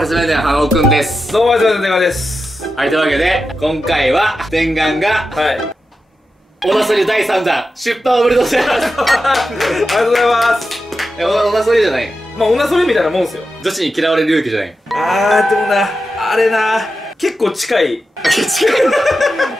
ハリスメデンハノくんですどうも、ありがとうございます。はいというわけで今回は念願がはい。オナソリ第3弾出版おめでとうございますありがとうございます。えオナオナソリじゃない？まあ、女それみたいなもんですよ。女子に嫌われる勇気じゃない？あー、でもな、あれな、結構近い。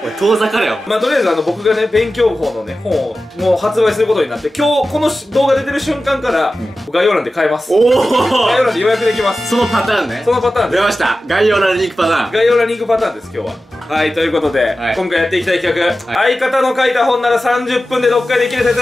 おい遠ざかれよまあ、とりあえず、あの、僕がね、勉強法のね、本をもう発売することになって、今日、この動画出てる瞬間から、概要欄で買えます。おお概要欄で予約できます。そのパターンね。そのパターン。出ました。概要欄に行くパターン。概要欄に行くパターンです、今日は。はい、ということで、はい。今回やっていきたい企画、相方の書いた本なら30分で読解できる説。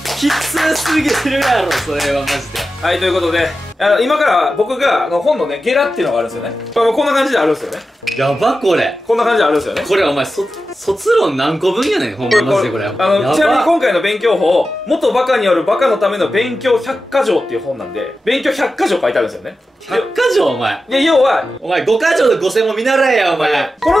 きつすぎるやろそれはマジではい、ということで、あの今から僕があの本のね、ゲラっていうのがあるんですよね。まあこんな感じであるんですよね。やばこれ。こんな感じであるんですよね。これお前そ卒論何個分やねん。ほんまマジでこれ。あのちなみに今回の勉強法元バカによるバカのための勉強百科条っていう本なんで勉強百科条書いてあるんですよね。100箇条お前。で要はお前5箇条で5000も見習えやお前。この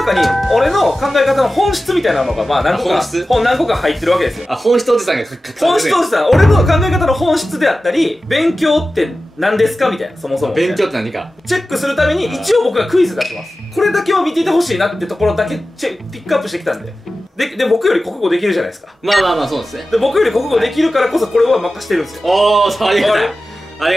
中に俺の考え方の本質みたいなのがまあ何個か本質？本何個か入ってるわけですよ。あ本質おじさんが本質としては俺の考え方の本質であったり勉強って何ですかみたいなそもそも。勉強って何か？チェックするために一応僕がクイズ出します。これだけは見ていてほしいなってところだけチェピックアップしてきたんで。でで僕より国語できるじゃないですか。まあまあまあそうですね。で僕より国語できるからこそこれは任してるんですよ。おーありがたい。ああり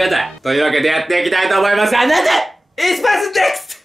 がたい。というわけでやっていきたいと思います。あなたエスパスネクス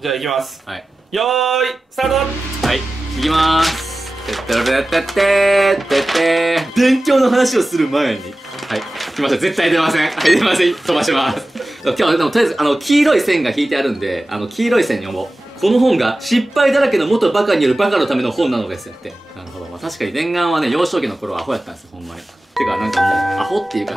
じゃあ行きます。はい。よーいスタート。はいいきまーすてってれてってってて勉強の話をする前にはい来ました絶対出ませんはい出ません飛ばします今日はでもとりあえずあの黄色い線が引いてあるんであの黄色い線に読もうこの本が失敗だらけの元バカによるバカのための本なのですってなるほどまあ確かに念願はね幼少期の頃はアホやったんですほんまにてかなんかもうアホっていうか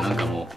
なんかも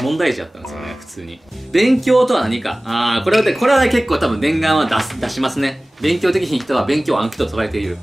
う問題児やったんですよね普通に勉強とは何かああこれはねこれはね結構多分念願は出す出しますね勉強的に人は勉強を暗記と捉えている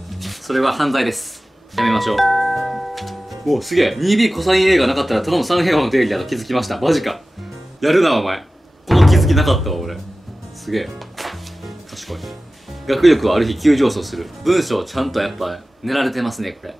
それは犯罪です。やめましょう。おすげえ。2B コサイン A がなかったらただの三平方の定理だと気づきました。マジか。やるなお前。この気づきなかったわ俺。すげえ。賢い学力はある日急上昇する。文章ちゃんとやっぱ練られてますねこれ。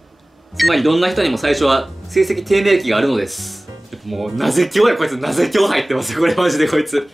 つまりどんな人にも最初は成績低迷期があるのです。もうなぜ今日やこいつなぜ今日入ってます？よこれマジでこいつ。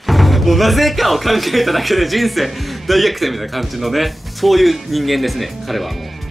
もうなぜかを考えただけで人生大逆転みたいな感じのね。そういう人間ですね彼はもう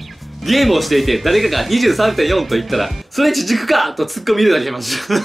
ゲームをしていて誰かが23.4と言ったらそれ地軸かと突っ込み入れだけました い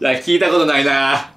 や聞いたことないな。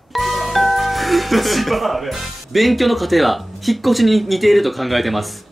勉強の過程は引っ越しに似ていると考えてます。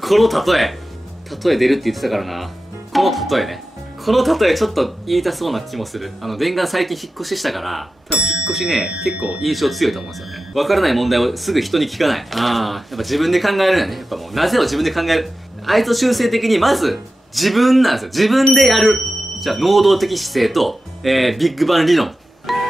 この例え。例え出るって言ってたからな。この例えねこの例えちょっと言いたそうな気もする。あの念願最近引っ越ししたから多分引っ越しね結構印象強いと思うんですよね。わからない問題をすぐ人に聞かない。ああ。やっぱ自分で考えるんだね。やっぱもうなぜを自分で考える？あいつを修正的にまず自分なんですよ。自分でやる。じゃあ能動的姿勢と、えー、ビッグバン理論。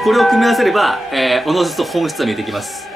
これを組み合わせれば、えー、おのずと本質が見えてきます。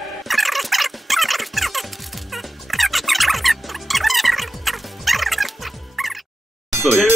そう終です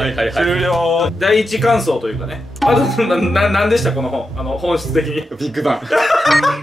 はいはい終了。第一感想というかね。あとなななんでしたこの本あの本質的に。ビッグバン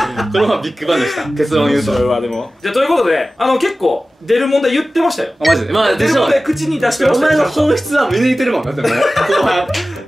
この本ビッグバンでした。結論を言うとそれはでも。じゃあということであの結構出る問題言ってましたよ。あマジで？まあ出る問題口に出してまお前のしたよ。ちゃんと本質は見抜いてるもんだってもう後半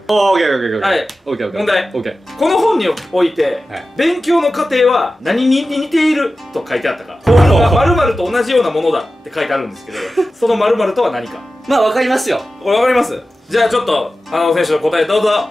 オーケーオーケーオーケーはい。オーケーオーケー問題。オーケーこの本において、はい。勉強の過程は何に似ていると書いてあったか。こういうのが〇〇と同じようなものだって書いてあるんですけど その〇〇とは何か。まあわかりますよ。これわかります？じゃあちょっとあの選手の答えどうぞ。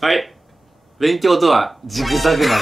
はい。勉強とはジグザグなんだ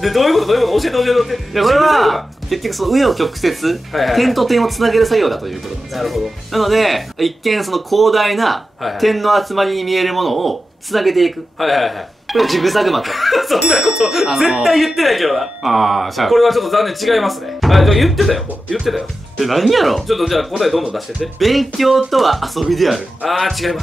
でどういうこと？どういうこと？教えて教えて教えて。いやこれは結局その紆余曲折、点と点をつなげる作業だということなんですなるほど。なので一見その広大な点の集まりに見えるものをつなげていく。はいはいはいこれをジグザグマと。そんなことあのー絶対言ってないけどな。ああ。これはちょっと残念違いますね。あじゃあ言ってたよ。言ってたよ。え何やろ？ちょっとじゃあ答えどんどん出してって。勉強とは遊びである。あー違いま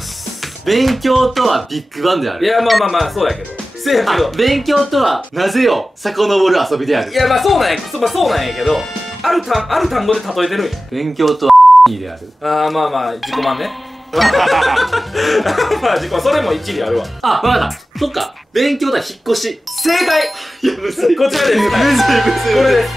す。勉強とはビッグバンである。いやまあまあまあそうやけどせやけあど勉強とはなぜよ遡る遊びである。いやまあそうなんやそ,、まあ、そうなんやけどある単ある単語で例えてるんや。勉強とはである。あーまあまあ自己満ね。まあ自己満。それも一理あるわ。あわかったそっか。勉強だ引っ越し。正解。いやむずい。こちらです。むずいむずい。これで。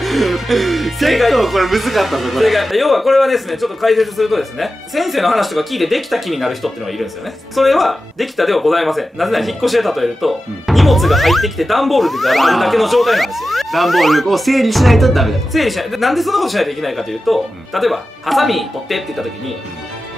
す正解。結構これむずかったぞこ正れ解。要はこれはですねちょっと解説するとですね先生の話とか聞いてできた気になる人っていうのがいるんですよね。それはできたではございません。なぜなら引っ越しで例えると、うん。荷物が入ってきて段ボールがあるだけの状態なんですよ。段ボールを整理しないとダメだと。整理しない。でなんでそんなことしないといけないかというと、うん。例えばハサミ取ってって言った時に、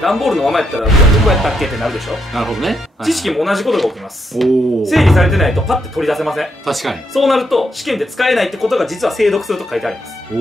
段ボールのままやったらどこやったっけってなるでしょ、なるほどね知識も同じことが起きます。おお整理されてないとパッて取り出せません。確かに。そうなると試験で使えないってことが実は精読すると書いてあります。お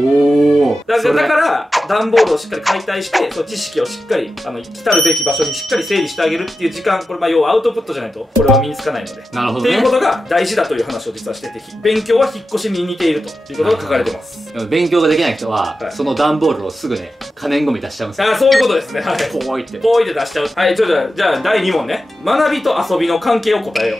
おだから段ボールをしっかり解体してその知識をしっかりあの来たるべき場所にしっかり整理してあげるっていう時間これまあ要はアウトプットじゃないとこれは身につかないので。なるほどね。っていうことが大事だという話を実はしててひ勉強は引っ越しに似ているということが書かれてます。勉強ができない人は、はい。その段ボールをすぐね可燃ゴミ出しちゃうんですよああそういうことですね。はい。こういって。ポイで出しちゃう。はいちょっとじゃあ第2問ね。学びと遊びの関係を答えよう。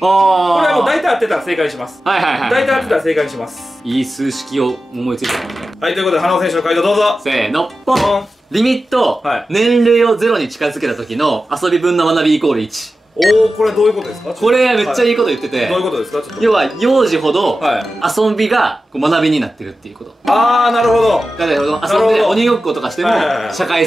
あこれはもう大体合ってたら正解にします。はいはいはい大体合ってたら正解にします。いい数式を思いついたもんねはいということで花尾選手の回答どうぞ。せーの。ポン。リミット、はい。年齢をゼロに近づけた時の遊び分の学びイコール1おおこれどういうことですか？これめっちゃいいいこと言ってて、どういうことですか？ちょっと。要は幼児ほどはい。遊びが学びになってるっていうこと。ああなるほど。だからそのなるほど。遊んで鬼ごっことかしてもはいはいはい社会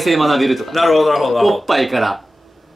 性学べるとか。なるほどなるほどおっぱいから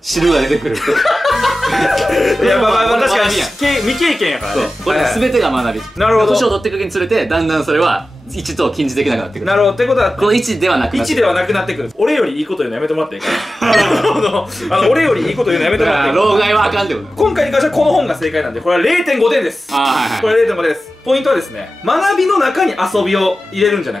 汁が出てくるとかど いやまあまあまあ確かに。未経験やからそう。ねこれ全てが学び。なるほど。年を取っていくにつれてだんだんそれは1と禁じできなくなってくる。なるほど。ってことはこの1ではなくなって1ではなくなってくる。俺よりいいこと言うのやめてもらっていいか？ななるほどあの俺よりいいこと言うのやめてもらっていい 老害はあかんってこと。今回に関してはこの本が正解なんでこれは0.5点です。あーはいはい。これ0.5点ですポイントはですね学びの中に遊びを入れるんじゃな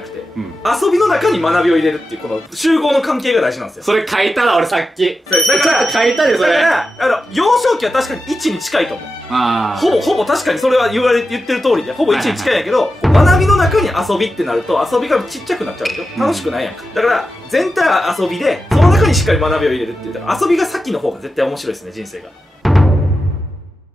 くて、うん。遊びの中に学びを入れるっていうこの集合の関係が大事なんですよ。それ書いたら俺さっきそれだから書いたでそれ。だからあの幼少期は確かに1に近いと思う。ああほぼほぼ確かにそれは言われ言ってる通りでほぼ1に近いんやけど、学びの中に遊びってなると遊びがちっちゃくなっちゃうでしょ？うん。楽しくないやんか、だから全体は遊びでその中にしっかり学びを入れるっていう。だから遊びが先の方が絶対面白いですね人生が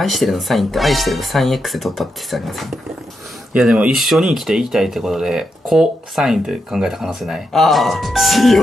愛してるのサインって愛してるの 3X で取ったって説ありませんいやでも一緒に生きていきたいってことでコサインって考えた可能性ない？ああ、しよ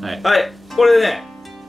はい。はいこれね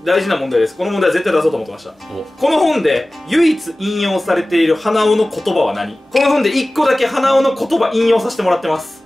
大事な問題です。この問題は絶対出そうと思ってました。お。この本で唯一引用されている花尾の言葉は何？この本で1個だけ花尾の言葉引用させてもらってます。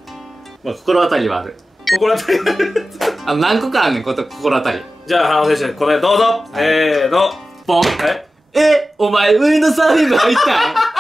まあ心当たりはある心当たり。あの何個かあるねんこと心当たり。じゃあ花尾選手答えどうぞ、せーの。ポン。はい。えお前ウィンドサーフィン部入ったん？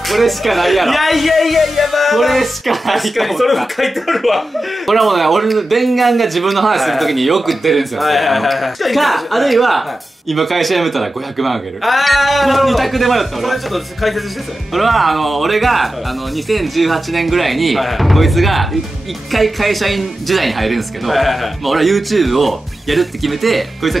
これしかないやろ。いやいやいやいやまあ、こまあ。れしかない確かにそれも書いてあるわ。これはもうね俺の伝言が自分の話するときによく出るんですよ。はいはいはいはい。かあるいは、はい。今会社辞めたら500万あげる。あーなるほど。この二択で迷った俺は。それちょっと解説してそれ。俺はあの俺が、はい。あの2018年ぐらいに、はいはい。こいつがい一回会社員時代に入るんですけど、はいはいはい。まあ、俺は YouTube をやるって決めてこいつが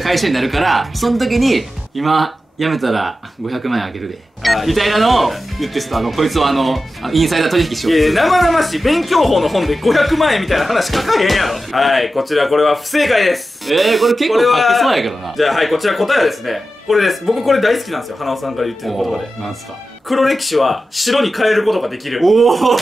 会社員になるからその時に今辞めたら500万円あげるで。みたいなのを言ってあのこいつをあのインサイダー取引しよう生々しい勉強法の本で500万円みたいな話書かへんやろ。はいこちらこれは不正解です。えー、これ結構書けそうやけどな。じゃあはいこちら答えはですねこれです。僕これ大好きなんですよ花尾さんから言ってる言葉で。なんすか？黒歴史は白に変えることができる。こおおおお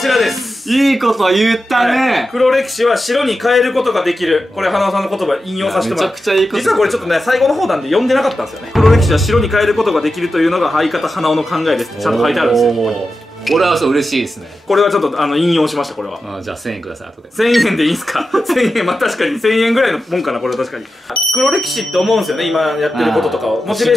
ちらですいいこと言ったはい。ね、黒歴史は白に変えることができる。これ花尾さんの言葉引用させてもらう。めちゃくちゃいいこと実はこれちょっとね最後の方なんで読んでなかったんですよね。黒歴史は白に変えることができるというのが相方花尾の考えですってちゃんと書いてあるんですよおー俺はそう嬉しいですね。これはちょっとあの引用しましたこれは。あじゃあ1000円ください後で。1000円でいいんすか？1000円まあ確かに。1000円ぐらいのもんかなこれは確かに。黒歴史って思うんですよね今やってることとかを。モチベー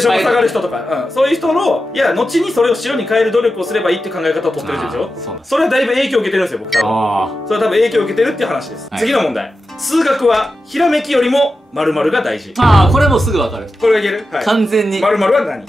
ションが下がる人とか、うん、そういう人のいや後にそれを白に変える努力をすればいいって考え方を取ってる人でしょ？そうなんです。それはだいぶ影響を受けてるんですよ僕多分あそれは多分影響を受けてるっていう話です、はい。次の問題。数学はひらめきよりも〇〇が大事。ああこれもうすぐわかる。これがいける？はい。完全に。〇〇は何？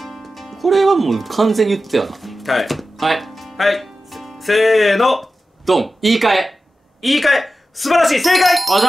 これはもう完全に言ってたよはい。なはいはい。せーの。ドン。言い換え。言い換え。素晴らしい。正解。あじ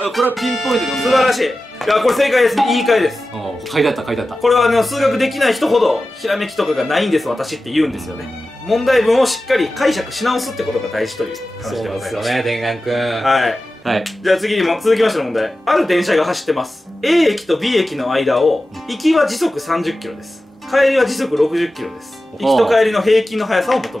ゃーこれはピンポイントで素晴らしい。しいいやこれ正解です言い換えです。書いてあった書いてあった。これはね数学できない人ほどひらめきとかがないんです私って言うんですよね。問題文をしっかり解釈し直すってことが大事という話でございます。伝願くん。ははい。はい。じゃあ次にも続きましての問題。ある電車が走ってます。A 駅と B 駅の間を行きは時速30キロです帰りは時速60キロです。行きと帰りの平均の速さを求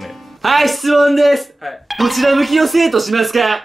める。はい質問です。はい。どちら向きの生徒しますか？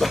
まあ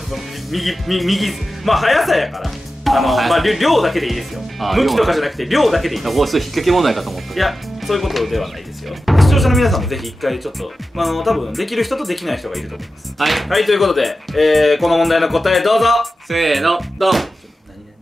右右右まあ速さやから。あのまあ量量だけでいいですよ。あ向きとかじゃなくて量だけでいいです。これすごい引っ掛け問題かと思った。いやそういうことではないですよ。視聴者の皆さんもぜひ一回ちょっと、まあ、あの多分できる人とできない人がいると思います。はい。はいということで、えー、この問題の答えどうぞ。せーのドン。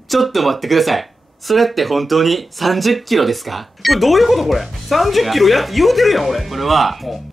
ちょっと待ってくださいそれって本当に30キロですか？これどういうことこれ？30キロや。言うてるやん俺。これはも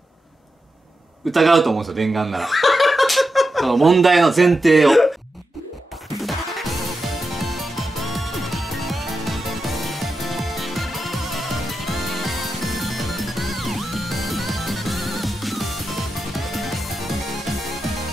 疑うと思うんですよ念願なら。その問題の前提を。う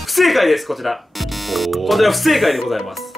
不正解ですこちら。こちら不正解でございます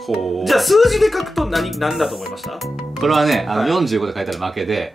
じゃあ数字で書くと何何だと思いました？はこれはねあの、はい。45で書いたら負けで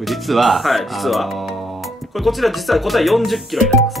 い。実ははい実は。あのーこれこちら実は答え40キロになります。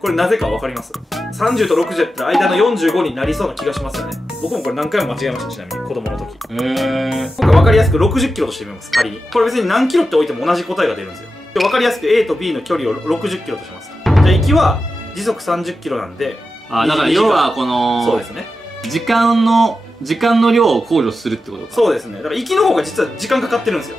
これなぜか分かります？30と60やったら間の45になりそうな気がしますよね。僕もこれ何回も間違えましたちなみに子供の時。へえ今回分かりやすく60キロとしてみます仮に。これ別に何キロって置いても同じ答えが出るんですよ。で分かりやすく A と B の距離を60キロとします。じゃあ行きは時速30キロなんであだから要はこのそうですね時間の時間の量を考慮するってことか。そうですね。だから行きの方が実は時間かかってるんですよ。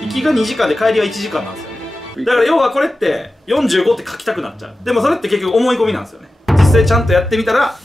行きが2時間で帰りは1時間なんですよね。だから要はこれって45って書きたくなっちゃう。でもそれって結局思い込みなんですよね。実際ちゃんとやってみたら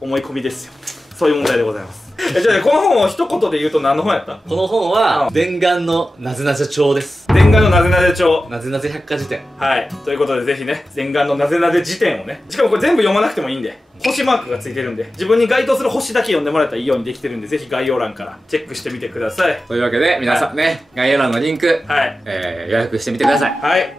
思い込みですよ。そういう問題でございますえじゃあねこの本を一言で言うと何の本やった？この本は伝願のなぜなぜ帳です。伝願のなぜなぜ帳。なぜなぜ百科事典。はい。ということでぜひね伝願のなぜなぜ辞典をね。しかもこれ全部読まなくてもいいんで星マークがついてるんで自分に該当する星だけ読んでもらえたらいいようにできてるんでぜひ概要欄からチェックしてみてください。というわけで皆さんね、概要欄のリンク、はい。えー予約してみてください。はい。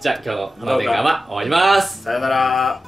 じゃあ今日のこの伝願は終わります。さよなら